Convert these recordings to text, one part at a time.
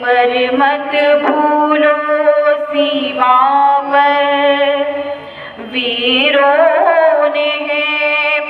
पर मत भूलो सीमा पर वीरों ने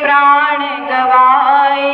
प्राण गवाए।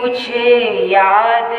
कुछ याद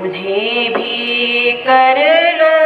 उन्हें भी कर लो।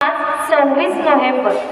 आज सव्वीस नोव्हेंबर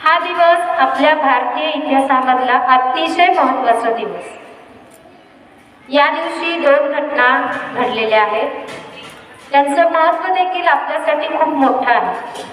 हा दिवस आपल्या भारतीय इतिहासामधला अतिशय महत्त्वाचा दिवस. या दिवशी दोन घटना घडलेल्या आहेत. त्यांचं महत्त्व देखील आपल्यासाठी खूप मोठं आहे.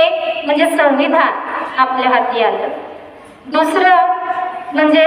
एक म्हणजे संविधान आपल्या हाती आलं. दुसरं म्हणजे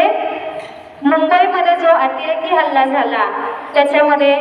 मुंबईमध्ये जो अतिरेकी हल्ला झाला त्याच्यामध्ये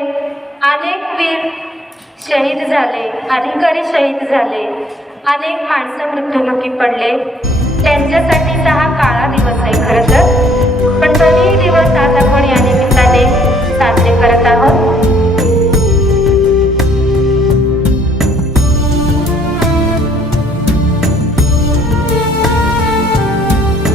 अनेक वीर शहीद झाले अधिकारी शहीद झाले अनेक माणसं मृत्युमुखी पडले. त्यांच्यासाठीचा हा काळा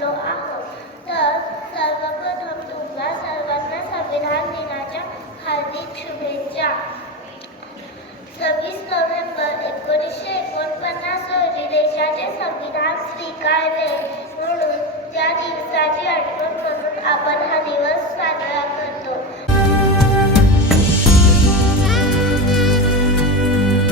जमलो आहोत तर सर्वप्रथम तुम्हा सर्वांना संविधान दिनाच्या हार्दिक शुभेच्छा. सव्वीस नोव्हेंबर एकोणीसशे एकोणपन्नास रोजी देशाचे संविधान स्वीकारले. म्हणून